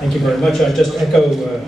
Thank you very much. I just echo uh,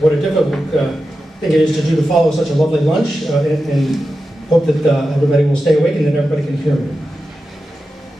what a difficult uh, thing it is to do to follow such a lovely lunch uh, and, and hope that uh, everybody will stay awake and that everybody can hear me.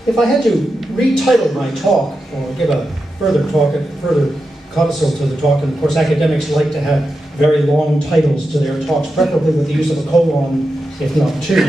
If I had to retitle my talk or give a further talk, a further codicil to the talk, and of course academics like to have very long titles to their talks, preferably with the use of a colon, if not two,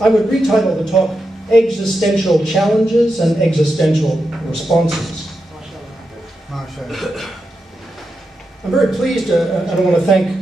I would retitle the talk Existential Challenges and Existential Responses. I'm very pleased, uh, and I want to thank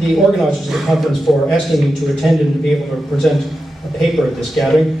the organizers of the conference for asking me to attend and to be able to present a paper at this gathering.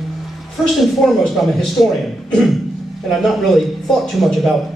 First and foremost, I'm a historian, and I've not really thought too much about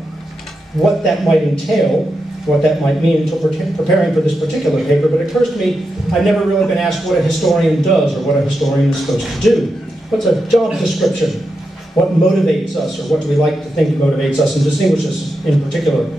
what that might entail, what that might mean until pre preparing for this particular paper, but it occurs to me I've never really been asked what a historian does or what a historian is supposed to do. What's a job description? What motivates us, or what do we like to think motivates us and distinguishes us in particular,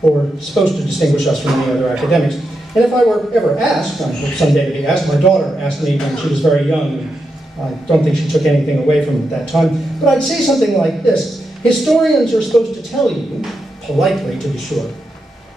or supposed to distinguish us from any other academics? And if I were ever asked, I hope someday to be asked, my daughter asked me when she was very young, I don't think she took anything away from it at that time, but I'd say something like this. Historians are supposed to tell you, politely to be sure,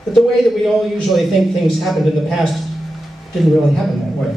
that the way that we all usually think things happened in the past didn't really happen that way.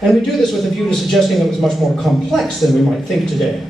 And we do this with a view to suggesting it was much more complex than we might think today.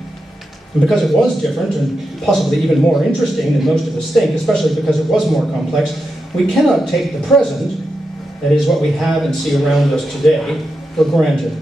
And because it was different and possibly even more interesting than most of us think, especially because it was more complex, we cannot take the present, that is what we have and see around us today, for granted.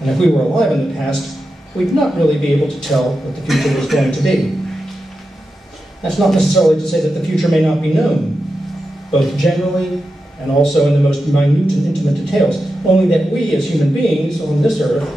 And if we were alive in the past, we'd not really be able to tell what the future was going to be. That's not necessarily to say that the future may not be known, both generally and also in the most minute and intimate details, only that we as human beings on this earth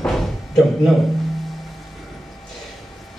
don't know.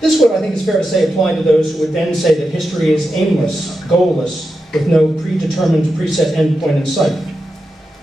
This would, I think it's fair to say, apply to those who would then say that history is aimless, goalless, with no predetermined, preset endpoint in sight.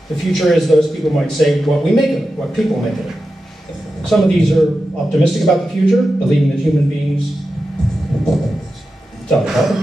The future is, those people might say, what we make of it, what people make of it. Some of these are optimistic about the future, believing that human beings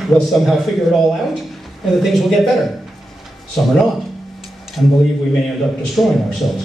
will somehow figure it all out and that things will get better. Some are not, and believe we may end up destroying ourselves.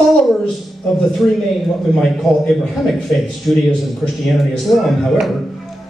Followers of the three main, what we might call Abrahamic faiths, Judaism, Christianity, Islam, however,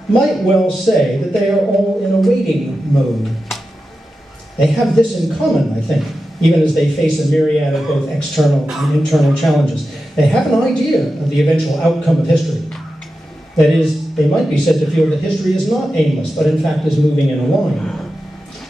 might well say that they are all in a waiting mode. They have this in common, I think, even as they face a myriad of both external and internal challenges. They have an idea of the eventual outcome of history. That is, they might be said to feel that history is not aimless, but in fact is moving in a line.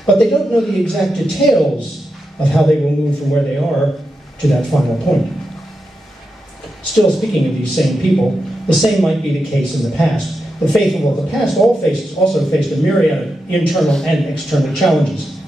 But they don't know the exact details of how they will move from where they are to that final point. Still speaking of these same people, the same might be the case in the past. The faithful of the past all faced, also faced a myriad of internal and external challenges.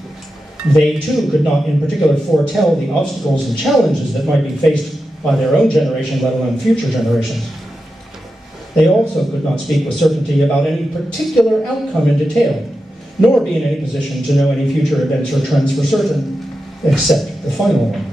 They too could not in particular foretell the obstacles and challenges that might be faced by their own generation, let alone future generations. They also could not speak with certainty about any particular outcome in detail, nor be in any position to know any future events or trends for certain, except the final one.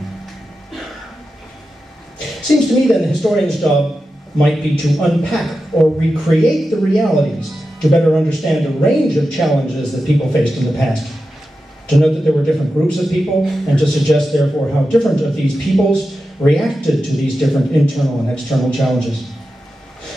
Seems to me then the historian's job might be to unpack or recreate the realities to better understand a range of challenges that people faced in the past. To note that there were different groups of people, and to suggest, therefore, how different of these peoples reacted to these different internal and external challenges.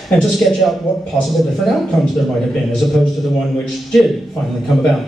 And to sketch out what possible different outcomes there might have been, as opposed to the one which did finally come about.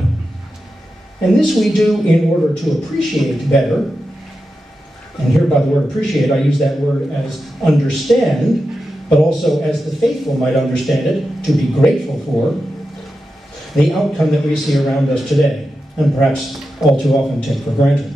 And this we do in order to appreciate better and here by the word appreciate, I use that word as understand, but also as the faithful might understand it, to be grateful for, the outcome that we see around us today, and perhaps all too often take for granted.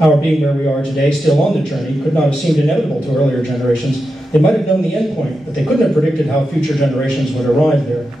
Our being where we are today, still on the journey, could not have seemed inevitable to earlier generations. They might have known the end point, but they couldn't have predicted how future generations would arrive there.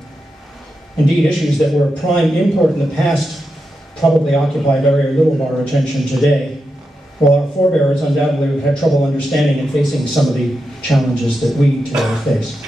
Indeed, issues that were of prime import in the past probably occupy very little of our attention today while our forebears undoubtedly have had trouble understanding and facing some of the challenges that we today face.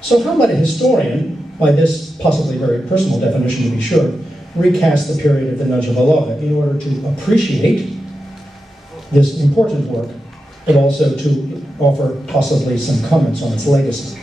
So how might a historian, by this possibly very personal definition to be sure, recast the period of the of in order to appreciate this important work, but also to offer possibly some comments on its legacy.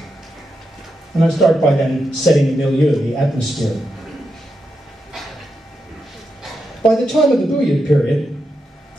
And I start by then setting the milieu, the atmosphere. By the time of the Buyid period,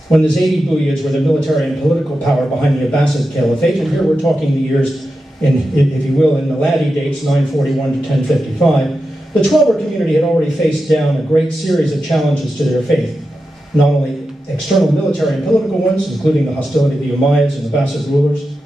when the Zaydi Buyids were the military and political power behind the Abbasid Caliphate, and here we're talking the years in, if you will, in the laddie dates 941 to 1055, the Twelver community had already faced down a great series of challenges to their faith, not only external military and political ones, including the hostility of the Umayyads and the Abbasid rulers,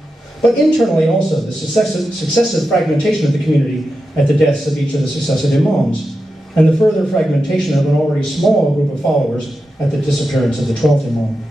but internally also the successive, successive fragmentation of the community at the deaths of each of the successive imams, and the further fragmentation of an already small group of followers at the disappearance of the 12th imam.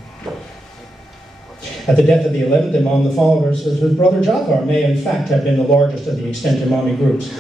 At the death of the 11th Imam, the followers of his brother Jafar may in fact have been the largest of the extant Imami groups.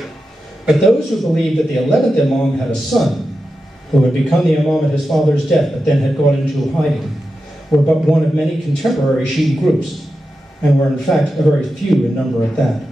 But those who believed that the 11th Imam had a son, who had become the Imam at his father's death but then had gone into hiding, were but one of many contemporary Shi'i groups, and were in fact a very few in number at that.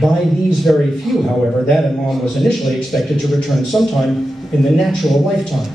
By these very few, however, that Imam was initially expected to return sometime in the natural lifetime.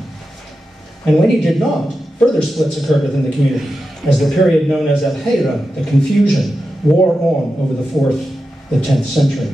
And when he did not, Further splits occurred within the community as the period known as Al Hayra, the confusion, wore on over the 4th, the 10th century.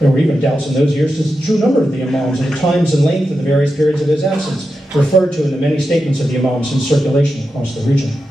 There were even doubts in those years as to the true number of the Imams and the times and length of the various periods of his absence, referred to in the many statements of the Imams in circulation across the region.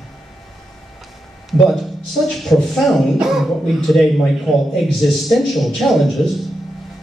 But such profound, what we today might call existential challenges,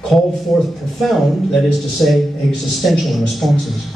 called forth profound, that is to say, existential responses.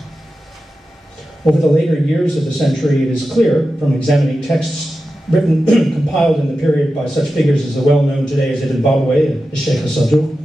Over the later years of the century, it is clear from examining texts written, compiled in the period by such figures as the well-known today as Ibn Babawayh, the Sheikh Saduq,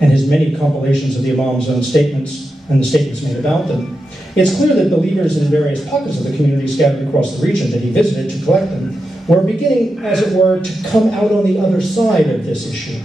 and his many compilations of the Imam's own statements and the statements made about them. It's clear that believers in various pockets of the community scattered across the region that he visited to collect them were beginning, as it were, to come out on the other side of this issue.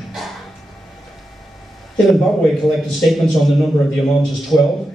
Ibn Babawayh collected statements on the number of the Imams as 12,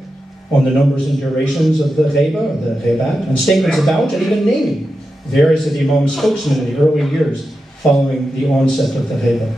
on the numbers and durations of the ghaiba, the ghaibat, and statements about and even naming various of the Imam's spokesmen in the early years following the onset of the ghaiba.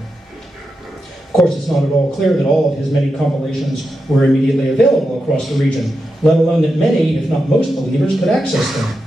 Of course, it's not at all clear that all of his many compilations were immediately available across the region, let alone that many, if not most believers, could access them.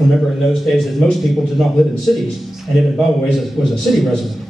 Remember in those days that most people did not live in cities, and Ibn Babawayh was a city resident.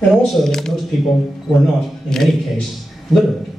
And also that most people were not, in any case, literate.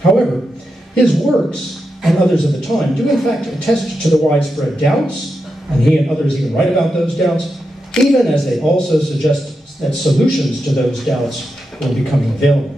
However, his works, and others of the time, do in fact attest to the widespread doubts, and he and others even write about those doubts, even as they also suggest that solutions to those doubts were becoming available.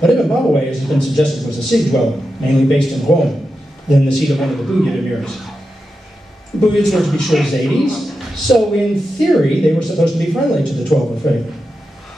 But Ibn Babawayh, as has been suggested, was a city dweller, mainly based in Rome, then the seat of one of the Buyid emirs. Buyids were to be sure Zaydis, so in theory they were supposed to be friendly to the Twelver faith.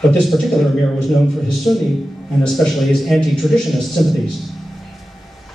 But this particular emir was known for his Sunni and especially his anti-traditionist sympathies.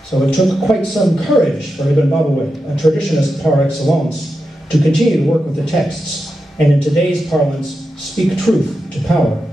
So it took quite some courage for Ibn Babawayh, a traditionist par excellence, to continue to work with the texts, and in today's parlance, speak truth to power.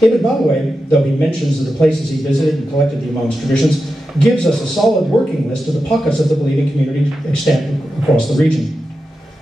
Ibn Babawayh, though he mentions the places he visited and collected the Imam's traditions, gives us a solid working list of the pockets of the believing community extant across the region.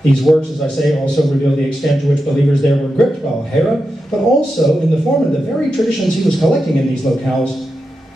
These works, as I say, also reveal the extent to which believers there were gripped by Al-Hira, but also in the form of the very traditions he was collecting in these locales,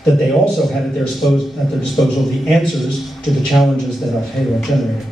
that they also had at their, at their disposal the answers to the challenges that Al-Hira generated.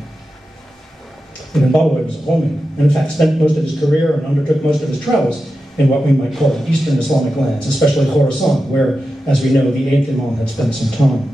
Ibn Babawayh was a Roman, and in fact spent most of his career and undertook most of his travels in what we might call the Eastern Islamic lands, especially Khorasan, where, as we know, the eighth Imam had spent some time.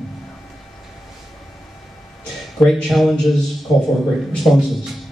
Great challenges call for great responses.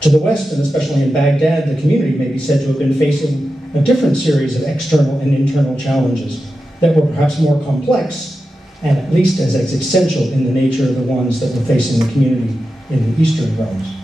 To the west, and especially in Baghdad, the community may be said to have been facing a different series of external and internal challenges that were perhaps more complex and at least as existential in the nature of the ones that were facing the community in the eastern realms.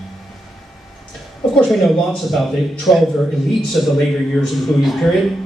Of course, we know lots about the Twelver elites of the later years of the Buyid period.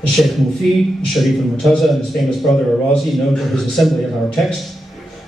The Sheikh Mufid, Sharif al-Murtaza, and his famous brother Arazi, known for his assembly of our text.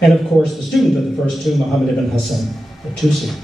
And of course, the student of the first two, Muhammad ibn Hassan, the Tusi.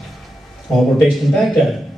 All were based in Baghdad.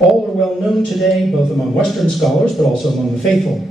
All are well known today, both among Western scholars, but also among the faithful.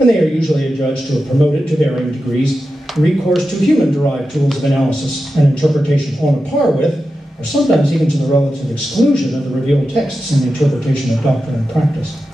And they are usually adjudged to have promoted, to varying degrees, recourse to human-derived tools of analysis and interpretation on a par with, or sometimes even to the relative exclusion of the revealed texts in the interpretation of doctrine and practice.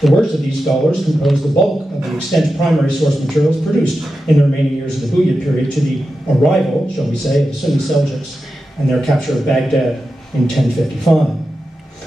The works of these scholars compose the bulk of the extent primary source materials produced in the remaining years of the Buyid period to the arrival, shall we say, of the Sunni Seljuks and their capture of Baghdad in 1055.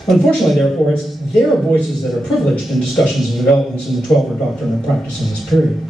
Unfortunately, therefore, it's their voices that are privileged in discussions and developments in the Twelver doctrine and practice in this period.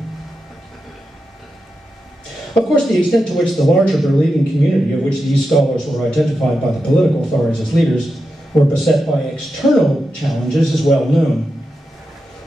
Of course, the extent to which the larger believing community, of which these scholars were identified by the political authorities as leaders, were beset by external challenges is well known.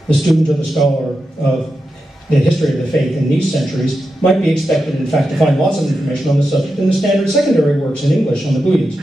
The student or the scholar of the history of the faith in these centuries might be expected, in fact, to find lots of information on the subject in the standard secondary works in English on the Buyids.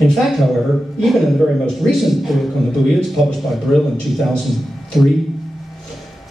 In fact, however, even in the very most recent book on the Buyids, published by Brill in 2003,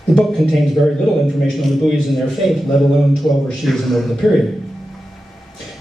the book contains very little information on the Buyids and their faith, let alone Twelver Shi'ism over the period.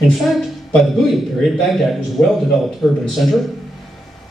In fact, by the Buyid period, Baghdad was a well-developed urban center,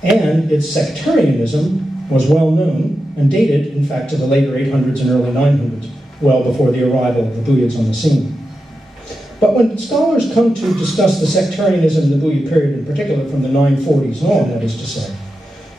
and its sectarianism was well known and dated, in fact, to the later 800s and early 900s, well before the arrival of the Buyids on the scene. But when scholars come to discuss the sectarianism in the Buyid period, in particular from the 940s on, that is to say,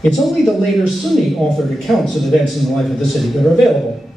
it's only the later Sunni authored accounts of events in the life of the city that are available.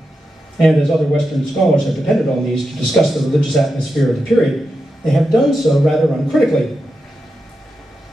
And as other Western scholars have depended on these to discuss the religious atmosphere of the period, they have done so rather uncritically.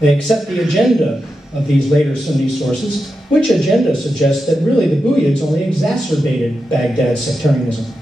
They accept the agenda of these later Sunni sources, which agenda suggests that really the Buyids only exacerbated Baghdad's sectarianism.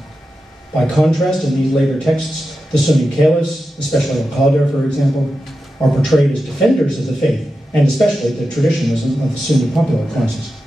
By contrast, in these later texts, the Sunni caliphs, especially al-Qadir, for example, are portrayed as defenders of the faith, and especially the traditionalism of the Sunni popular classes.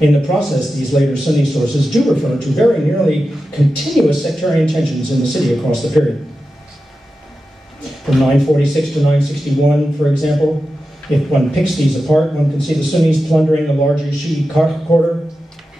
In the process, these later Sunni sources do refer to very nearly continuous sectarian tensions in the city across the period. From 946 to 961, for example, if one picks these apart, one can see the Sunnis plundering the larger Shi'i quarter,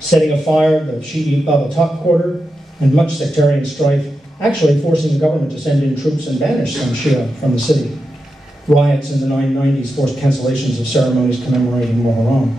setting afire the Shi'i Bab al-Taq quarter, and much sectarian strife, actually forcing the government to send in troops and banish some Shia from the city. Riots in the 990s forced cancellations of ceremonies commemorating Muharram.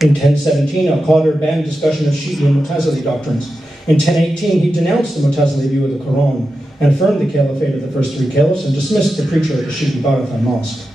In 1017, al-Qadir banned discussion of Shi'i and Mutazili doctrines. In 1018, he denounced the Mutazili view of the Quran and affirmed the caliphate of the first three caliphs and dismissed the preacher at the Shi'i Barathan Mosque.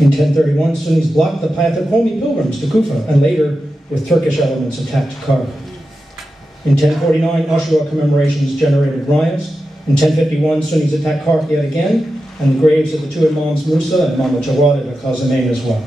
In 1031, Sunnis blocked the path of Homi pilgrims to Kufa and later, with Turkish elements, attacked Karkh. In 1049, Ashura commemorations generated riots. In 1051, Sunnis attacked Karkh yet again, and the graves of the two Imams Musa and Muhammad Jawad at Kazamain as well.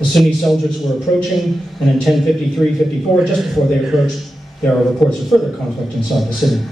The Sunni Seljuks were approaching, and in 1053-54, just before they approached, there are reports of further conflict inside the city.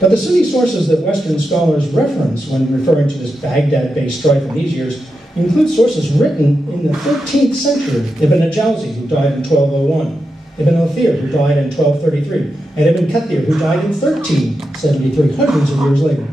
But the Sunni sources that Western scholars reference when referring to this Baghdad-based strife in these years include sources written in the 13th century, Ibn al-Jawzi, who died in 1201, Ibn al-Athir, who died in 1233, and Ibn Kathir, who died in 1373, hundreds of years later.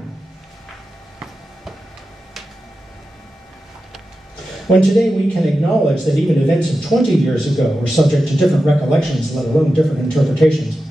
When today we can acknowledge that even events of 20 years ago are subject to different recollections, let alone different interpretations,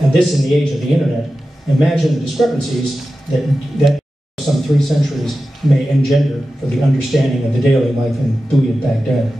and this in the age of the internet, imagine the discrepancies that, that some three centuries may engender for the understanding of the daily life in Buyid Baghdad.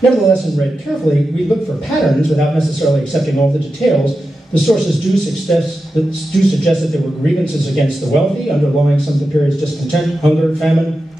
Nevertheless, in read carefully, we look for patterns without necessarily accepting all the details. The sources do suggest, do suggest that there were grievances against the wealthy, underlying some of the period's discontent, hunger, famine,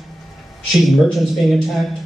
Shi'i merchants being attacked,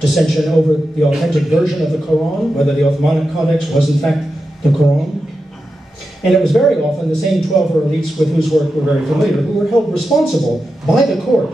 dissension over the authentic version of the Quran, whether the Uthmanic Codex was in fact the Quran. And it was very often the same Twelver elites with whose work we're very familiar who were held responsible by the court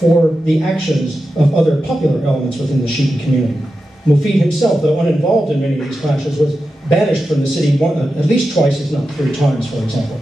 for the actions of other popular elements within the Shi'i community. Mufid himself, though uninvolved in many of these clashes, was banished from the city one, uh, at least twice, if not three times, for example.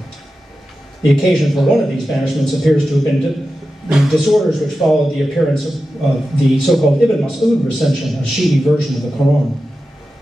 The occasion for one of these banishments appears to have been the disorders which followed the appearance of uh, the so-called Ibn Mas'ud recension, a Shi'i version of the Quran.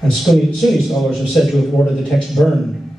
And Sunni, Sunni, scholars are said to have ordered the text burned.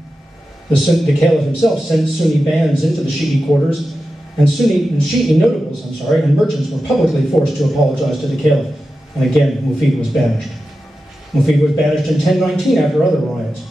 The, the Caliph himself sent Sunni bands into the Shi'i quarters and Sunni and Shi'i notables, I'm sorry, and merchants were publicly forced to apologize to the caliph. And again, Mufid was banished. Mufid was banished in 1019 after other riots.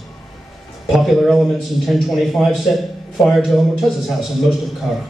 Popular elements in 1025 set fire to al-Murtaza's house and most of Kara.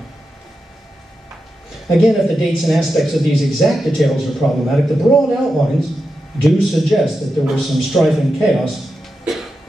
Again, if the dates and aspects of these exact details are problematic, the broad outlines do suggest that there was some strife and chaos,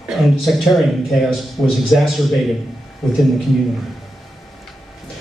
and sectarian chaos was exacerbated within the community.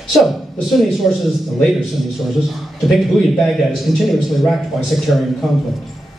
So, the Sunni sources, the later Sunni sources, depict Buyid Baghdad as continuously racked by sectarian conflict.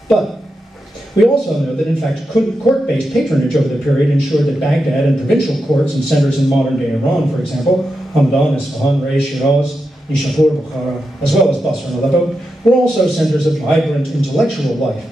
But we also know that, in fact, court-based patronage over the period ensured that Baghdad and provincial courts and centers in modern-day Iran, for example, Hamadan, Isfahan, Ray, Shiraz, Nishapur, Bukhara, as well as Basra and Aleppo, were also centers of vibrant intellectual life.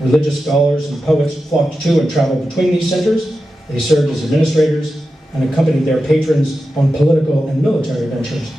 Religious scholars and poets flocked to and traveled between these centers. They served as administrators and accompanied their patrons on political and military ventures.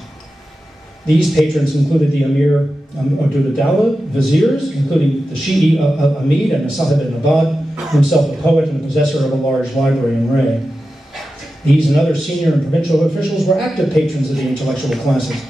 These patrons included the Emir um, Abdullah viziers, including the Shi'i uh, Amid and Sahib ibn Abbad, himself a poet and the possessor of a large library in Ray. These and other senior and provincial officials were active patrons of the intellectual classes.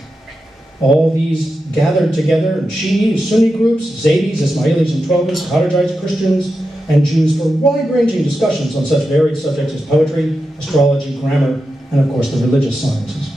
All these gathered together in Shi'i, Sunni groups, Zaydis, Ismailis and Twelvers, Kharijites, Christians, and Jews for wide-ranging discussions on such varied subjects as poetry, astrology, grammar, and of course the religious sciences.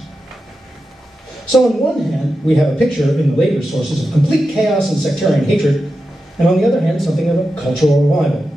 So on one hand, we have a picture in the later sources of complete chaos and sectarian hatred, and on the other hand, something of a cultural revival.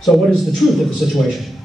So what is the truth of the situation?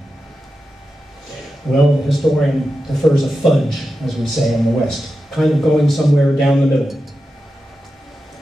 Well, the historian prefers a fudge, as we say in the West, kind of going somewhere down the middle.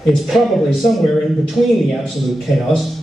It's probably somewhere in between the absolute chaos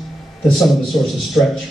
that some of the sources stretch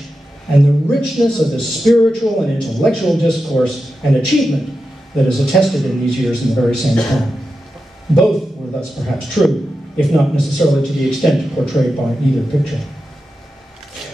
and the richness of the spiritual and intellectual discourse and achievement that is attested in these years in the very same time. Both were thus perhaps true, if not necessarily to the extent portrayed by either picture.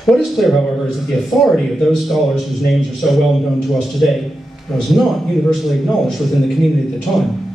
What is clear, however, is that the authority of those scholars whose names are so well known to us today was not universally acknowledged within the community at the time.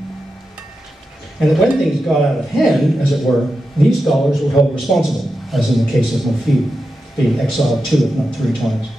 And that when things got out of hand, as it were, these scholars were held responsible, as in the case of Mufid, being exiled two, if not three times.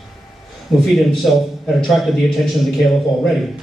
Mufid himself had attracted the attention of the caliph already,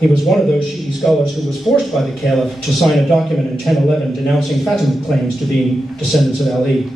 he was one of those Shi'i scholars who was forced by the Caliph to sign a document in 1011 denouncing Fatimid claims to being descendants of Ali.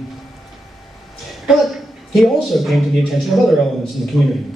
But he also came to the attention of other elements in the community.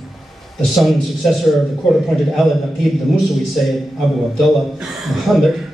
The son and successor of the court-appointed Alid Naqib, the Musawi Sayyid Abu Abdullah Muhammad,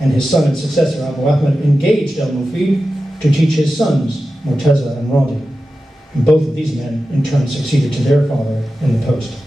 and his son and successor Abu Ahmad engaged al-Mufid to teach his sons, Murtaza and Radi. Both of these men, in turn, succeeded to their father in the post.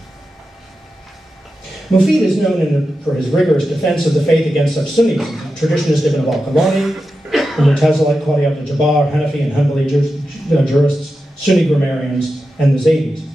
Mufid is known for his rigorous defense of the faith against such Sunnis, traditionist Ibn al-Qalani, the Mutazilite Qadi Abdul-Jabbar, Hanafi and Hanbali uh, jurists, Sunni grammarians, and the Zaydis.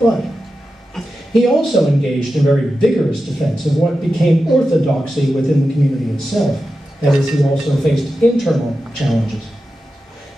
But he also engaged in very vigorous defense of what became orthodoxy within the community itself. That is, he also faced internal challenges.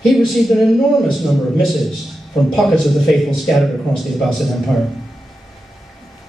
He received an enormous number of missives from pockets of the faithful scattered across the Abbasid Empire.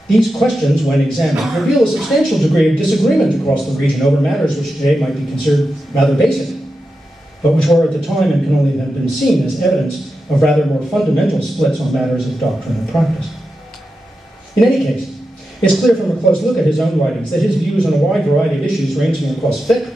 These questions, when examined, reveal a substantial degree of disagreement across the region over matters which today might be considered rather basic, but which were at the time and can only have been seen as evidence of rather more fundamental splits on matters of doctrine and practice. In any case, it's clear from a close look at his own writings that his views on a wide variety of issues ranging across fiqh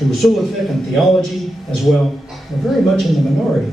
to usul and theology as well are very much in the minority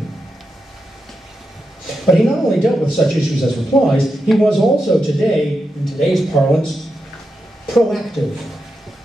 but he not only dealt with such issues as replies, he was also today, in today's parlance, proactive.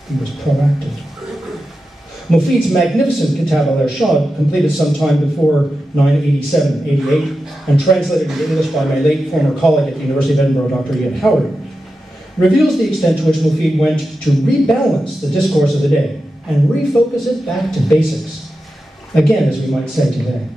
He was proactive. Mufid's magnificent Kitab al-Irshad, completed sometime before 987-88, and translated into English by my late former colleague at the University of Edinburgh, Dr. Ian Howard, reveals the extent to which Mufid went to rebalance the discourse of the day and refocus it back to basics. Again, as we might say today.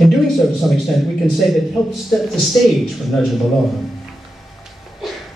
In doing so, to some extent, we can say that it helped set the stage for Nahj Balagha.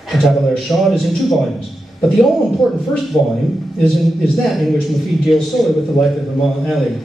Kitab al-Irshad is in two volumes, but the all-important first volume is, in, is that in which Mufid deals solely with the life of Imam Ali,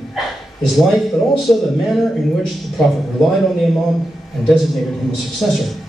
his life, but also the manner in which the Prophet relied on the Imam and designated him a successor.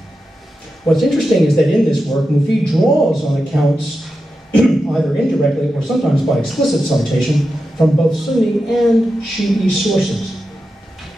What's interesting is that in this work, Mufid draws on accounts, either indirectly or sometimes by explicit citation, from both Sunni and Shi'i sources.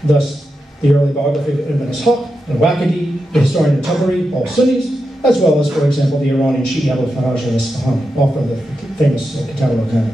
Thus, the early biography of Ibn Ishaq, al-Waqidi, the historian of Tabari, all Sunnis, as well as, for example, the Iranian Shi'i Abu Faraj al-Isfahani, author of the famous Kitab al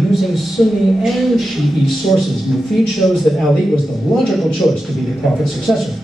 Using Sunni and Shi'i sources, Mufid shows that Ali was the logical choice to be the prophet's successor.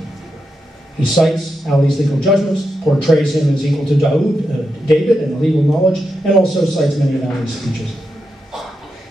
He cites Ali's legal judgments, portrays him as equal to Dawood, uh, David in legal knowledge, and also cites many of Ali's speeches.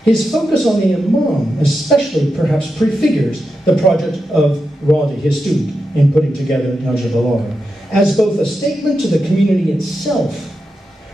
His focus on the Imam especially perhaps prefigures the project of Radi, his student, in putting together Nahj al as both a statement to the community itself,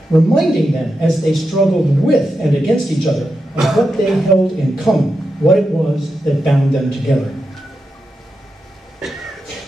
reminding them as they struggled with and against each other of what they held in common, what it was that bound them together.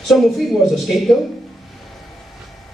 So Mufid was a scapegoat,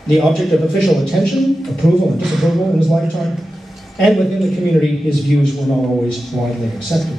the object of official attention, approval, and disapproval in his lifetime, and within the community, his views were not always widely accepted.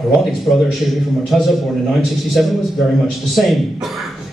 Aradi's brother, Sharif Murtaza, born in 967, was very much the same.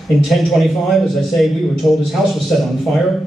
In 1025, as I say, we were told his house was set on fire.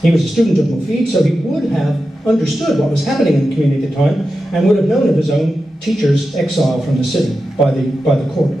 He was a student of Mufid, so he would have understood what was happening in the community at the time and would have known of his own teacher's exile from the city by the, by the court.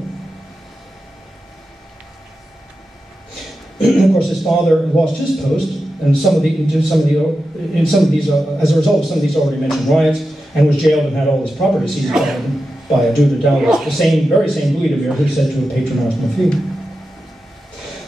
Of course, his father lost his post, and some of the, some of the, in some of these, uh, as a result of some of these already mentioned riots, and was jailed and had all his property seized by him by Adud ad-Dawla's, the same, very same Louis de who said to have patronized Mufid.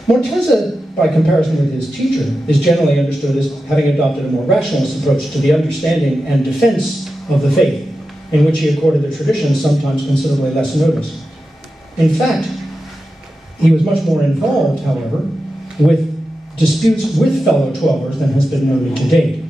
Morteza, by comparison with his teacher, is generally understood as having adopted a more rationalist approach to the understanding and defense of the faith, in which he accorded the tradition sometimes considerably less notice. In fact, he was much more involved, however, with disputes with fellow Twelvers than has been noted to date.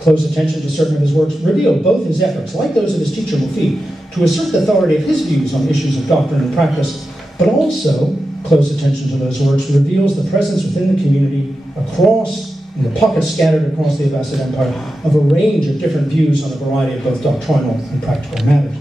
Close attention to certain of his works reveal both his efforts, like those of his teacher Mufid, to assert the authority of his views on issues of doctrine and practice, but also close attention to those works reveals the presence within the community across, in the pockets scattered across the Abbasid Empire, of a range of different views on a variety of both doctrinal and practical matters.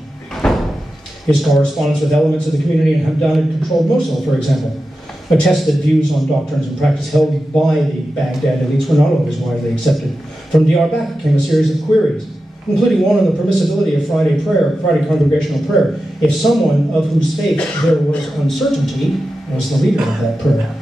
His correspondence with elements of the community in Hamdanid-controlled Mosul, for example, attests that views on doctrines and practice held by the Baghdad elites were not always widely accepted. From Diyarbakir came a series of queries including one on the permissibility of Friday prayer, Friday congregational prayer, if someone of whose faith there was uncertainty was the leader of that prayer.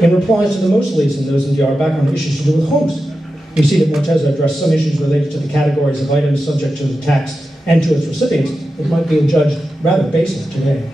In replies to the Mosulis and those in Diyarbakir on issues to do with khums, we see that Morteza addressed some issues related to the categories of items subject to the tax and to its recipients that might be judged rather basic today.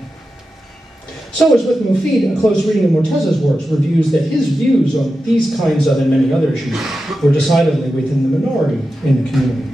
So as with Mufid, a close reading of Morteza's works reveals that his views on these kinds of and many other issues were decidedly within the minority in the community.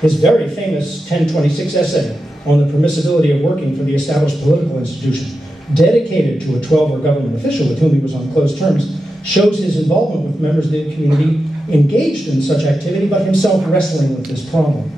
His very famous 1026 essay on the permissibility of working for the established political institution, dedicated to a Twelver government official with whom he was on close terms, shows his involvement with members of the community engaged in such activity, but himself wrestling with this problem.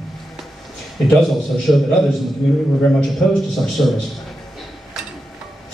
It does also show that others in the community were very much opposed to such service.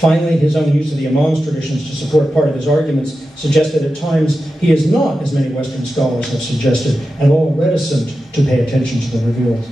Finally, his own use of the Imam's traditions to support part of his arguments suggests that at times he is not, as many Western scholars have suggested, at all reticent to pay attention to the revealed,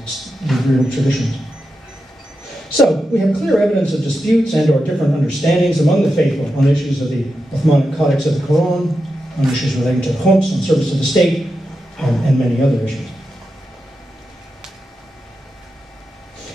revealed traditions. So, we have clear evidence of disputes and or different understandings among the faithful on issues of the Uthmanic Codex of the Quran, on issues relating to the on service of the state, and many other issues.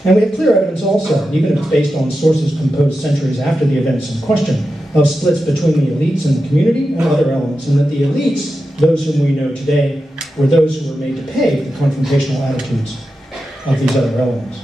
And we have clear evidence also, even if it's based on sources composed centuries after the events in question, of splits between the elites and the community and other elements, and that the elites, those whom we know today, were those who were made to pay for the confrontational attitudes of these other elements.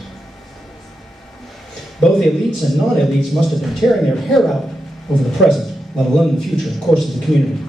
Both elites and non-elites must have been tearing their hair out over the present, let alone the future, of course, of the community,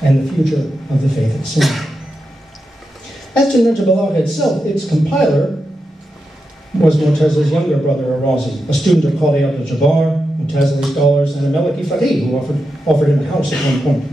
and the future of the faith itself. As to Nahj itself, its compiler was Murtaza's younger brother, Arazi, a student of Qadi Abdul-Jabbar, Mu'tazili scholars, and a Maliki who offered, offered him a house at one point.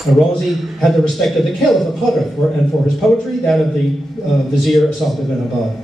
Arazi had the respect of the Caliph of Qadr, and for his poetry, that of the uh, Vizier Asaf ibn Abad.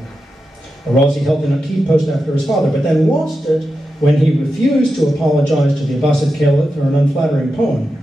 Arazi held the Naqib post after his father, but then lost it when he refused to apologize to the Abbasid Caliph for an unflattering poem.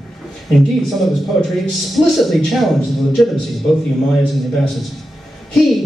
Indeed, some of his poetry explicitly challenged the legitimacy of both the Umayyads and the Abbasids. He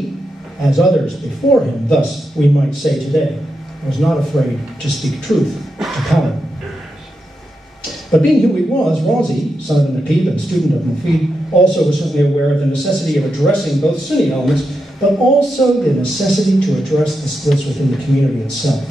as others before him, thus we might say today, was not afraid to speak truth to power. But being who he was, Razi, son of Naqib and student of Mufid, also was certainly aware of the necessity of addressing both Sunni elements, but also the necessity to address the splits within the community itself.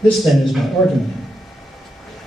This then is my argument.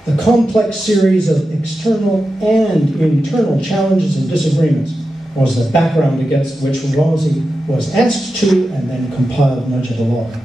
The complex series of external and internal challenges and disagreements was the background against which Razi was asked to and then compiled Nahj al-Balagha.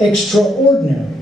Extraordinary,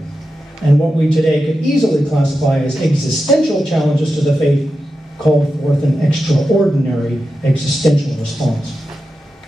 and what we today could easily classify as existential challenges to the faith called forth an extraordinary existential response.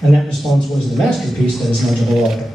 And that response was the masterpiece that is Nahj al-Balagha.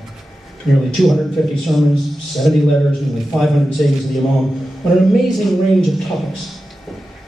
Nearly 250 sermons, 70 letters, nearly 500 sayings of the Imam on an amazing range of topics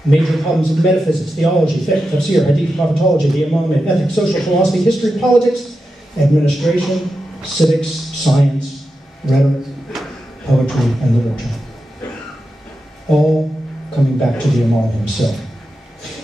major problems of metaphysics, theology, fiqh, tafsir, hadith, prophetology, the imamate, ethics, social philosophy, history, politics, administration, civics, science, rhetoric, poetry, and literature. All coming back to the Imam himself.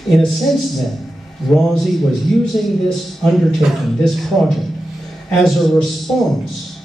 In a sense, then, Razi was using this undertaking, this project, as a response,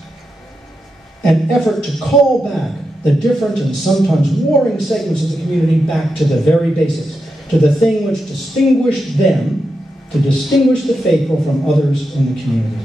an effort to call back the different and sometimes warring segments of the community back to the very basics, to the thing which distinguished them, to distinguish the faithful from others in the community.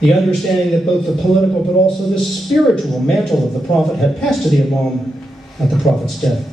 The understanding that both the political but also the spiritual mantle of the prophet had passed to the imam at the prophet's death.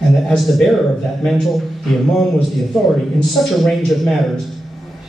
And that as the bearer of that mantle, the imam was the authority in such a range of matters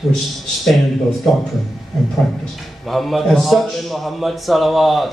which spanned both doctrine and practice. Muhammad As wa such- ali Muhammad salawat.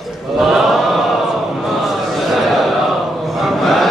Muhammad